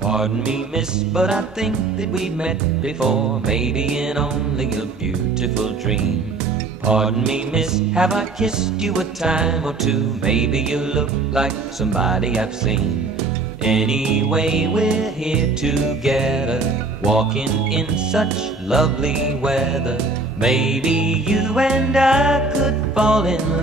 Pardon me, miss, but I think that we've met before, maybe in only a beautiful dream. Pardon me, miss, have I kissed you a time or two? Maybe you look like somebody I've seen. Anyway, we're here together, walking in such lovely weather. Maybe you and I could fall in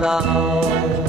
love.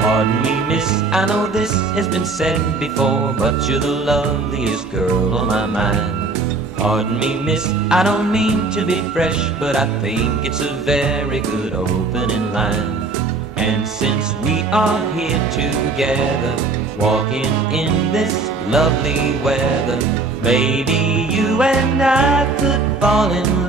Pardon me, miss, I know this has been said before, but you're the loveliest girl on my mind. Pardon me, miss, I don't mean to be fresh, but I think it's a very good opening line. And since we are here together, walking in this lovely weather, maybe you and I could fall in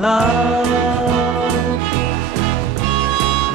love.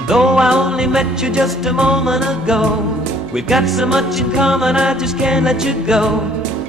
Though I only met you just a moment ago, we've got so much in common, I just can't let you go.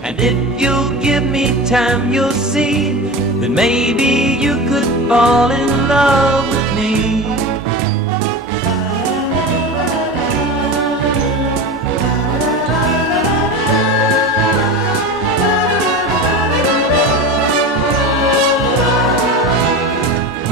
And if you'll give me time, you'll see that maybe you could fall in love with me.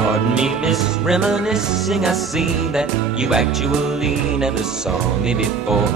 Pardon me, miss, reminiscing, I see that you actually never saw me before.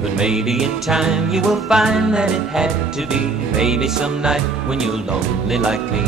But maybe in time you will find that it had to be. Maybe some night when you're lonely like me.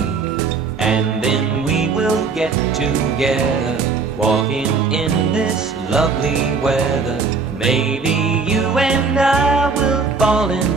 And then we will get together, walking in this lovely weather. Maybe you and I will fall in.